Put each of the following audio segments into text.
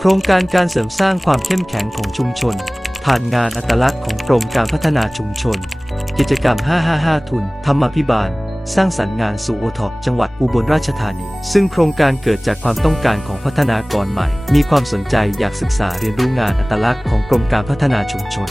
โครงการการเสริมสร้างความเข้มแข็งของชุมชน ผ่านงานอัตลักษณ์ของกรมการพัฒนาชุมชน กิจกรรม 555 ทุน ธรรมพิบาล สร้างสรรค์งานสู่โอท็อปจังหวัดอุบลราชธานี ซึ่งโครงการเกิดจากความต้องการของพัฒนากรใหม่ มีความสนใจอยากศึกษาเรียนรู้งานอัตลักษณ์ของกรมการพัฒนาชุมชน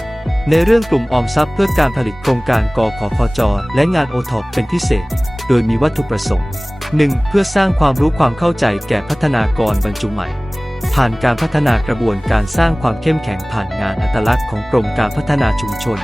ในเรื่องกลุ่มออมทรัพย์เพื่อการผลิตโครงการกขคจและงานโอท็อปเป็นพิเศษ โดยมีวัตถุประสงค์ 1. เพื่อสร้างความรู้ความเข้าใจแก่พัฒนากรบรรจุใหม่ ผ่านการพัฒนากระบวนการสร้างความเข้มแข็งผ่านงานอัตลักษณ์ของกรมการพัฒนาชุมชน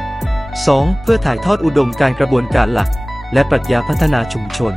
2. เพื่อถ่ายทอดอุดมการกระบวนการหลัก และปรัชญาพัฒนาชุมชน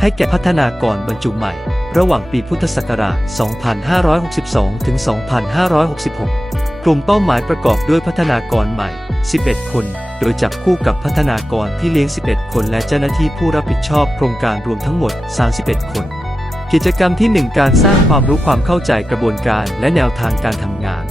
ให้แก่พัฒนากรบรรจุใหม่ ระหว่างปีพุทธศักราช 2562 ถึง 2566 กลุ่มเป้าหมายประกอบด้วยพัฒนากรใหม่ 11 คน โดยจับคู่กับพัฒนากรที่เลี้ยง 11 คน และเจ้าหน้าที่ผู้รับผิดชอบโครงการรวมทั้งหมด 31 คน กิจกรรมที่ 1 การสร้างความรู้ความเข้าใจกระบวนการและแนวทางการทำงาน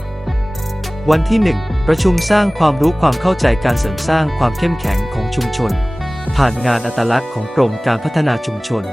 วันที่ 1 ประชุมสร้างความรู้ความเข้าใจการเสริมสร้างความเข้มแข็งของชุมชน ผ่านงานอัตลักษณ์ของกรมการพัฒนาชุมชน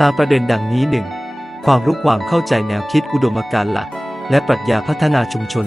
ตามประเด็นดังนี้ 1. ความรู้ความเข้าใจแนวคิดอุดมการณ์หลัก และปรัชญาพัฒนาชุมชน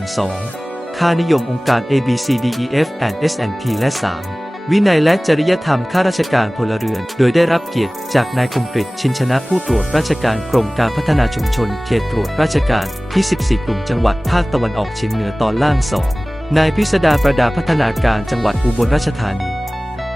2. ค่านิยมองค์การ A B C D E F and S&P และ 3. วินัยและจริยธรรมข้าราชการพลเรือน โดยได้รับเกียรติจากนายคมกริตชินชนะผู้ตรวจราชการกรมการพัฒนาชุมชน เขตตรวจราชการที่ 14 กลุ่มจังหวัดภาคตะวันออกเฉียงเหนือตอนล่าง 2. นายพิสดาประดาพัฒนาการจังหวัดอุบลราชธานี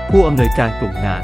ผู้อำนวยการกลุ่มงาน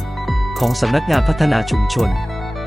ของสำนักงานพัฒนาชุมชน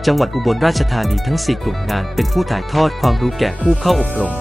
จังหวัดอุบลราชธานีทั้ง 4 กลุ่มงานเป็นผู้ถ่ายทอดความรู้แก่ผู้เข้าอบรม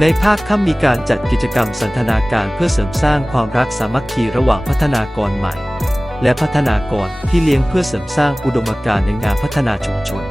ในภาคค่ำมีการจัดกิจกรรมสันทนาการเพื่อเสริมสร้างความรักสามัคคีระหว่างพัฒนากรใหม่ และพัฒนากรที่เลี้ยงเพื่อเสริมสร้างอุดมการณ์ในงานพัฒนาชุมชน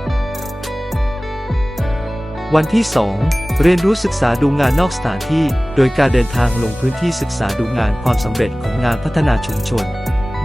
วันที่ 2 เรียนรู้ศึกษาดูงานนอกสถานที่ โดยการเดินทางลงพื้นที่ศึกษาดูงานความสำเร็จของงานพัฒนาชุมชน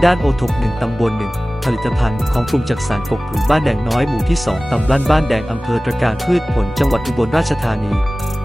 ด้านโอทบหนึ่งตำบลหนึ่งผลิตภัณฑ์ของกลุ่มจักสารกบหรือบ้านแดงน้อยหมู่ที่ 2 ตำบลบ้านแดงอำเภอตระการพืชผลจังหวัดอุบลราชธานี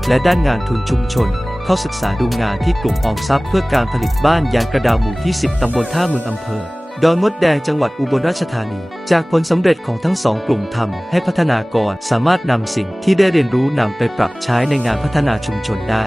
และด้านงานทุนชุมชน เข้าศึกษาดูงานที่กลุ่มออมทรัพย์เพื่อการผลิตบ้านยางกระดาวหมู่ที่ 10 ตำบลท่าเมืองอำเภอดอนมดแดงจังหวัดอุบลราชธานี จากผลสำเร็จของทั้งสองกลุ่มทำให้พัฒนากรสามารถนำสิ่งที่ได้เรียนรู้นำไปปรับใช้ในงานพัฒนาชุมชนได้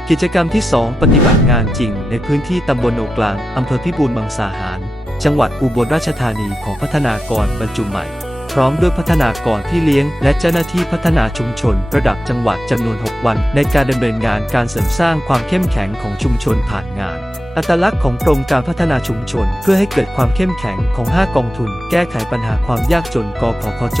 กิจกรรมที่ 2 ปฏิบัติงานจริง ในพื้นที่ตำบลโนกลางอำเภอพิบูลมังสาหาร จังหวัดอุบลราชธานีของพัฒนากรบรรจุใหม่ พร้อมด้วยพัฒนากรที่เลี้ยง และเจ้าหน้าที่พัฒนาชุมชน ระดับจังหวัดจำนวน 6 วัน ในการดำเนินงานการเสริมสร้างความเข้มแข็งของชุมชนผ่านงานอัตลักษณ์ของกรมการพัฒนาชุมชน เพื่อให้เกิดความเข้มแข็งของ 5 กองทุน แก้ไขปัญหาความยากจนกขคจ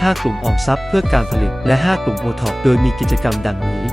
5 กลุ่มออมทรัพย์เพื่อการผลิต และ 5 กลุ่มโอทอปโดยมีกิจกรรมดังนี้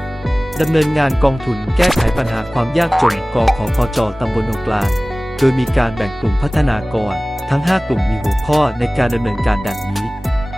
ดำเนินงานกองทุน แก้ไขปัญหาความยากจนกขคจตำบลโนกลาง โดยมีการแบ่งกลุ่มพัฒนากร ทั้ง 5 กลุ่มมีหัวข้อในการดำเนินการดังนี้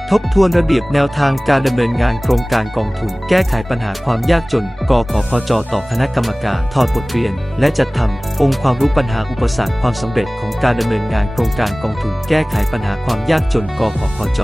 ทบทวนระเบียบแนวทางการดำเนินงานโครงการกองทุน แก้ไขปัญหาความยากจน กขคจต่อคณะกรรมการถอดบทเรียน และจัดทำองค์ความรู้ปัญหาอุปสรรคความสำเร็จของการดำเนินงานโครงการกองทุน แก้ไขปัญหาความยากจน กขคจ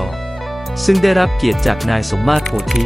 ซึ่งได้รับเกียรติจากนายสมมาตรโพธิ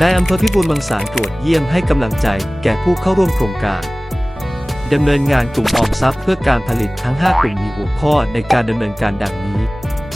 นายอำเภอพิบูลมังสารตรวจเยี่ยมให้กำลังใจแก่ผู้เข้าร่วมโครงการ ดำเนินงานกลุ่มออมทรัพย์เพื่อการผลิตทั้ง 5 กลุ่มมีหัวข้อในการดำเนินการดังนี้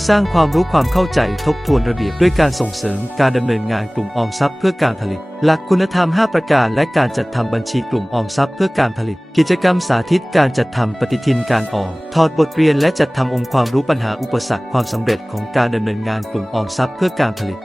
สร้างความรู้ความเข้าใจทบทวนระเบียบด้วยการส่งเสริมการดำเนินงานกลุ่มออมทรัพย์เพื่อการผลิต หลักคุณธรรม 5 ประการ และการจัดทำบัญชีกลุ่มออมทรัพย์เพื่อการผลิต กิจกรรมสาธิตการจัดทำปฏิทินการออมถอดบทเรียนและจัดทำองค์ความรู้ปัญหาอุปสรรคความสำเร็จของการดำเนินงานกลุ่มออมทรัพย์เพื่อการผลิต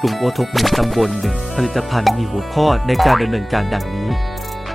กลุ่มโอทบหนึ่งตำบลหนึ่งผลิตภัณฑ์มีหัวข้อในการดำเนินการดังนี้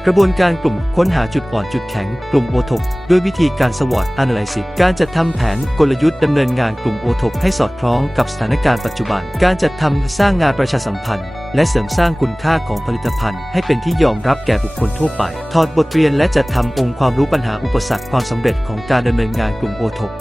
กระบวนการกลุ่มค้นหาจุดอ่อนจุดแข็งกลุ่มโอทบด้วยวิธีการสวอต a น a l y s i s การจัดทำแผนกลยุทธ์ดำเนินงานกลุ่มโอทบให้สอดคล้องกับสถานการณ์ปัจจุบัน การจัดทำสร้างงานประชาสัมพันธ์ และเสริมสร้างคุณค่าของผลิตภัณฑ์ ให้เป็นที่ยอมรับแก่บุคคลทั่วไป ถอดบทเรียนและจัดทำองค์ความรู้ปัญหาอุปสรรคความสำเร็จของการดำเนินงานกลุ่มโอทบ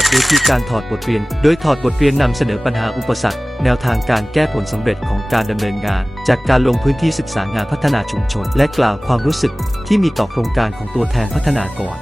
จัดเวทีการถอดบทเรียน โดยถอดบทเรียนนำเสนอปัญหาอุปสรรค แนวทางการแก้ผลสำเร็จของการดำเนินงาน จากการลงพื้นที่ศึกษางานพัฒนาชุมชน และกล่าวความรู้สึกที่มีต่อโครงการของตัวแทนพัฒนากร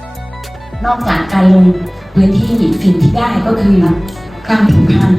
นอกจากการลงพื้นที่สิ่งที่ได้ก็คือการผูกพัน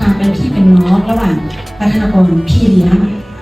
การเป็นพี่เป็นน้องระหว่างพัฒนากรพี่เลี้ยง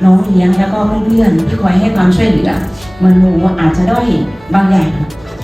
น้องเลี้ยงแล้วก็เพื่อนๆที่คอยให้ความช่วยเหลือเมันหนูอาจจะด้อยบางอย่าง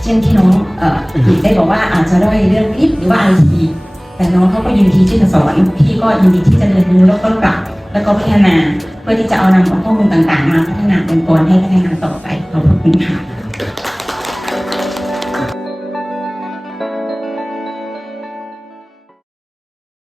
ช่นที่น้องเอ่อได้บอกว่าอาจจะด้อยเรื่องคลิปหรือว่าไอทีแต่น้องเขาก็ยินดีที่จะสอนพี่ก็ยินดีที่จะเรียนรู้แล้วก็ปรับแล้วก็พัฒนาเพื่อที่จะเอานำเอาข้อมูลต่างๆ มาพัฒนาองค์กรให้พัฒนาต่อไปขอบพระคุณค่ะ